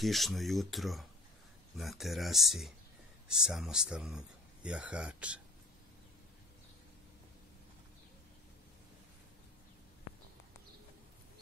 kišno jutro na terasi samostalnog jahača.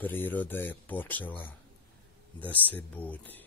Priroda je počela da se budi.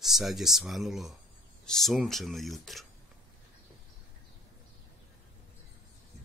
Sad je svanulo sunčano jutro.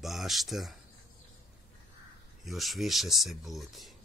Bašta još više se budi.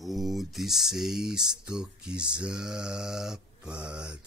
Budi se istok i zapad,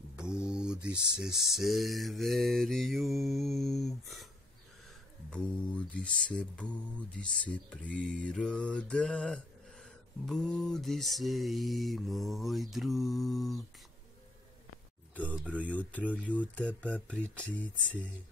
budi se sever i jug, budi se, budi se priroda, budi se i moj drug. Dobro jutro, ljuta papričice,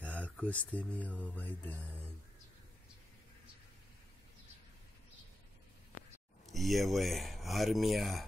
kako ste mi ovaj dan? I evo je armija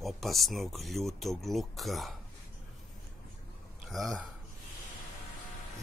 opasnog ljutog luka. A?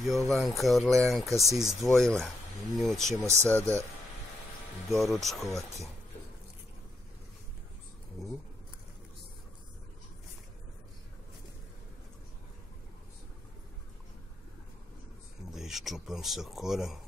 Jovanka Orleanka se izdvojila. Nju ćemo sada doručkovati. U. Da iščupam sa korom.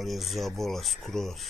ali je zabola skroz.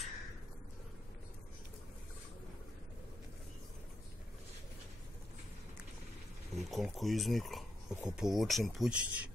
I koliko izniklo, ako povučem pućić.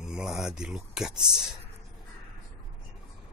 Mladi lukac.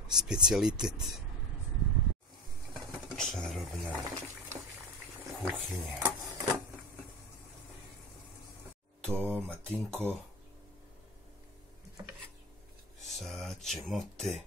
Specijalitet čarobna kuhinja. To, Matinko, sad ćemo te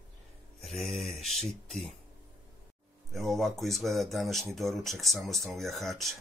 rešiti. Evo ovako izgleda današnji doručak samostalnog jahača.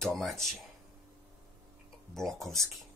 Domaći. Blokovski.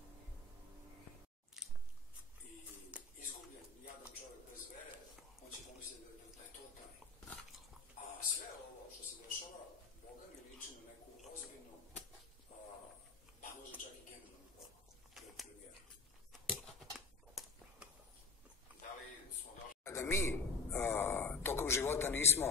Da mi a, tokom života nismo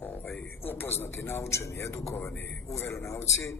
ovaj, upoznati, naučeni, edukovani u veronauci,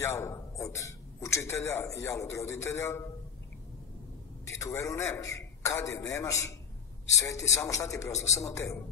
jal od učitelja, jal od roditelja, ti tu veru nemaš. Kad je nemaš, sve ti, samo šta ti preostalo? Samo telo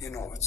i novac.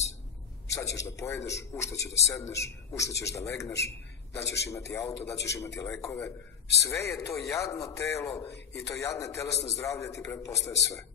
Šta ćeš da pojedeš, u šta ćeš da sedneš, u šta ćeš da legneš, da ćeš imati auto, da ćeš imati lekove. Sve je to jadno telo i to jadne telesno zdravlje ti prepostaje sve.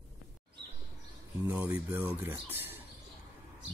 Novi Beograd,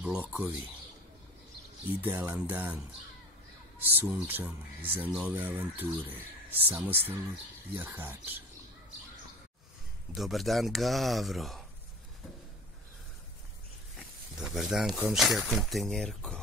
blokovi, idealan dan, sunčan za nove avanture, samostalnog jahača. Dobar dan, Gavro. Dobar dan, komšija kontenjerko.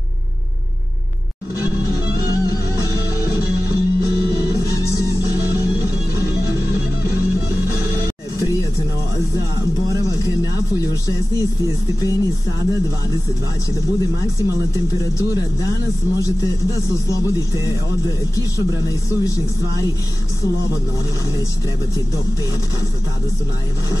16 je stepeni sada 22 će da bude maksimalna temperatura. Danas možete da se oslobodite od kišobrana i suvišnih stvari. Slobodno oni vam neće trebati do petka za tada su najavljene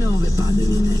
nove padavine.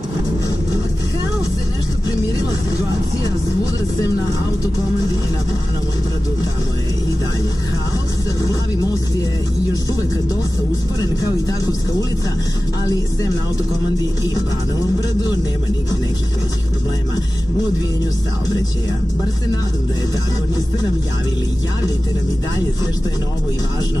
Kao se nešto primirila situacija. Svuda sem na autokomandi i na Banovom bradu, tamo je i dalje haos. Plavi most je još uvek dosta usporen kao i Takovska ulica, ali sem na autokomandi i Banovom bradu nema nigde nekih većih problema. u odvijenju saobraćaja. Bar se nadam da je tako, niste nam javili. Javite nam i dalje sve što je novo i važno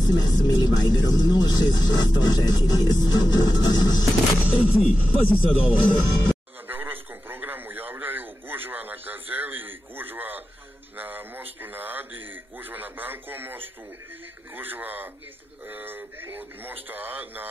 SMS-om ili Viberom 06604 Ej ti, pazi sad ovo. Gužva na Gazeli, gužva na mostu na Adi, gužva na Brankom mostu, gužva e, od mosta na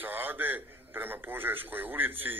Sade prema Požeškoj ulici,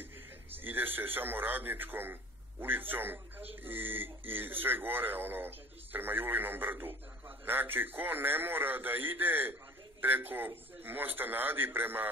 ide se samo radničkom ulicom i, i sve gore ono prema Julinom brdu. Znači, ko ne mora da ide preko mosta na Adi prema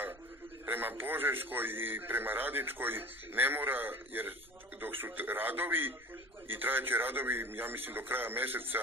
prema Požeškoj i prema Radničkoj ne mora, jer su radovi i trajeće radovi, ja mislim do kraja meseca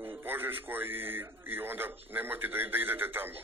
u Požeškoj i, i onda nemojte da, da idete tamo.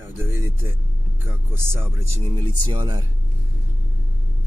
Evo da vidite kako saobraćeni milicionar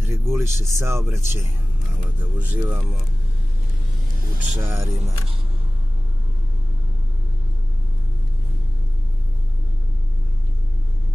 reguliše saobraćaj. Malo da uživamo u čarima.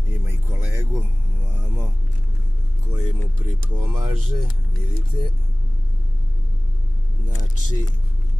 Ima i kolegu ovamo koji mu pripomaže, vidite. Znači,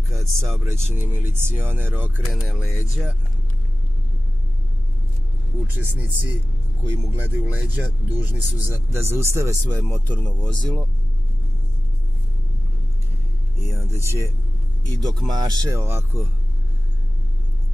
kad saobraćeni milicioner okrene leđa, učesnici koji mu gledaju leđa dužni su da zaustave svoje motorno vozilo i onda će i dok maše ovako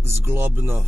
zglobno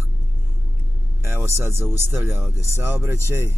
evo sad zaustavlja ovde saobraćaj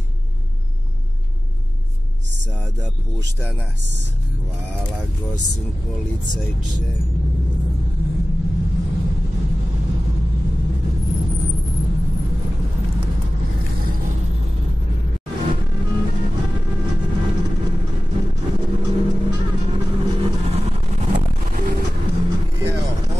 sada pušta nas. Hvala gosin policajče.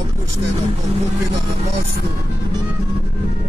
Opušteno po Kupinovom mostu,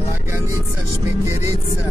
laganica, šmikerica,